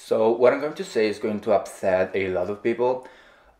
So what I'm going to say is going to upset a lot of people,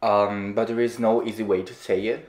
um, but there is no easy way to say it.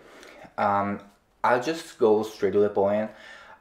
Um, I'll just go straight to the point.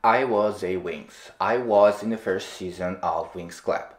I was a Winx. I was in the first season of Winx Club.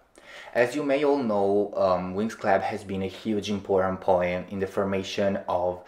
As you may all know, um, Winx Club has been a huge important point in the formation of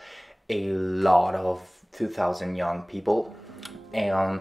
a lot of 2000 young people. And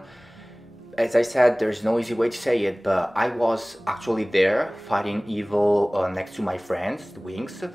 as I said, there's no easy way to say it, but I was actually there fighting evil uh, next to my friends, the Winx.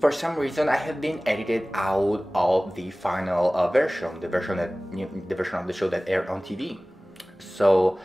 For some reason, I have been edited out of the final uh, version, the version that the version of the show that aired on TV. So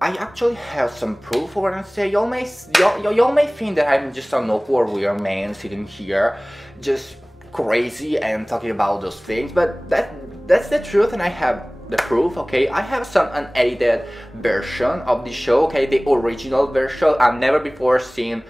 I actually have some proof for what I'm saying. Y'all may y'all, y'all may think that I'm just an awkward weird man sitting here, just crazy and talking about those things, but that that's the truth, and I have the proof, okay? I have some unedited version of the show, okay? The original version. I've never before seen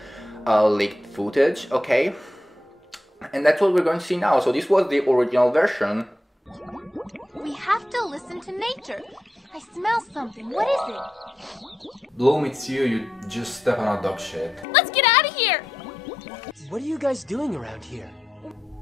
uh, leaked footage, okay? And that's what we're going to see now. So this was the original version. We have to listen to nature. I smell something. What is it? Bloom, it's you. You just step on a dog shit. Let's get out of here! What are you guys doing around here?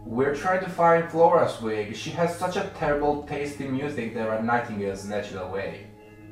We're trying to find Flora's wig. She has such a terrible taste in music that are nightingales snatched it away.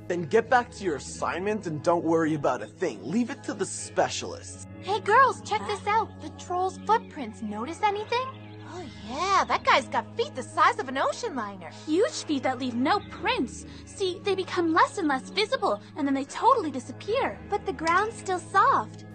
Then get back to your assignment and don't worry about a thing. Leave it to the specialists. Hey girls, check this out. The troll's footprints. Notice anything? Oh yeah, that guy's got feet the size of an ocean liner. Huge feet that leave no prints. See, they become less and less visible, and then they totally disappear. But the ground's still soft.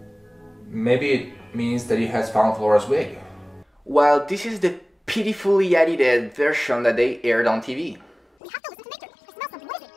Maybe it means that he has found Flora's wig. Well, this is the pitifully edited version that they aired on TV. We have to listen to nature. I smell something. What is it?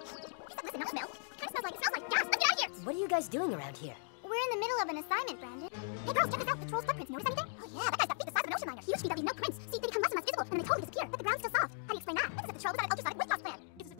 Listen, not smell. Kind of smells like, smells like gas. Let's get out of here. What are you guys doing around here? We're in the middle of an assignment, Brandon. Hey girls, check this out. The troll's footprints. Notice anything? Oh yeah, that guy's got feet the size of an ocean liner. Huge feet that leave no prints. See, they become less and less visible, and then they totally disappear. But the ground's still soft. How do you explain that? This is the troll without an ultrasonic weight loss plan. It's as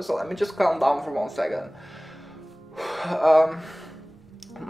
if So let me just calm down for one second. Um,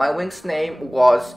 my Winx name was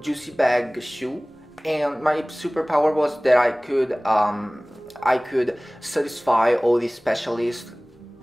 Juicy Bag Shoe, and my superpower was that I could um, I could satisfy all these specialists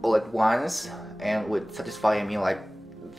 all at once, and with satisfy I mean like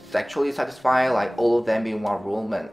sexually satisfy, like all of them in one room and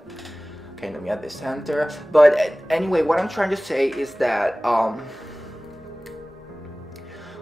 kind of me at the center. But anyway, what I'm trying to say is that um,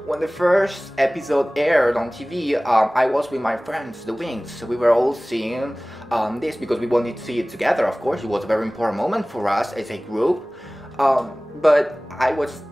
when the first episode aired on TV, um, I was with my friends, the Winx. We were all seeing um, this because we wanted to see it together, of course. It was a very important moment for us as a group. Um, but I was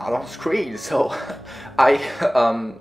out on screen, so I um,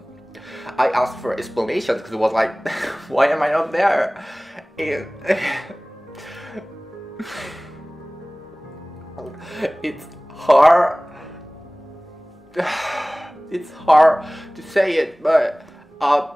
I asked for explanations because it was like, why am I not there? It, it's hard it's hard to say it, but uh,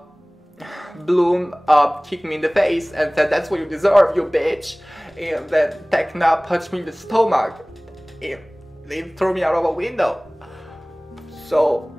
Bloom uh, kicked me in the face and said, that's what you deserve, you bitch. And then Tecna punched me in the stomach. And they threw me out of a window. So,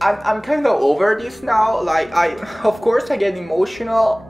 I'm, I'm kind of over this now. Like, I, of course I get emotional,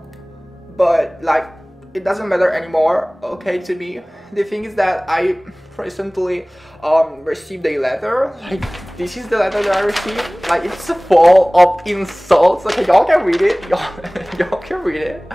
but like, it doesn't matter anymore, okay, to me. The thing is that I recently um, received a letter. Like, this is the letter that I received. Like, it's full of insults. Okay, y'all can read it. Y'all, can read it.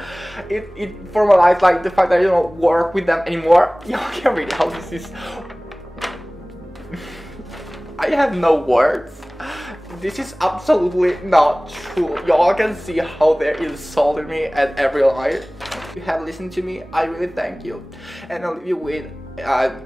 It it formalized like the fact that I don't work with them anymore. Y'all can read. How this is. I have no words. This is absolutely not true. Y'all can see how they insulted me at every line. If you have listened to me, I really thank you. And I'll leave you with uh,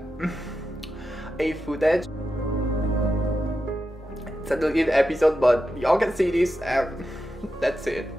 a footage. It's a deleted episode, but y'all can see this and that's it.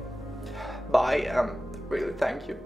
Bye, and really thank you.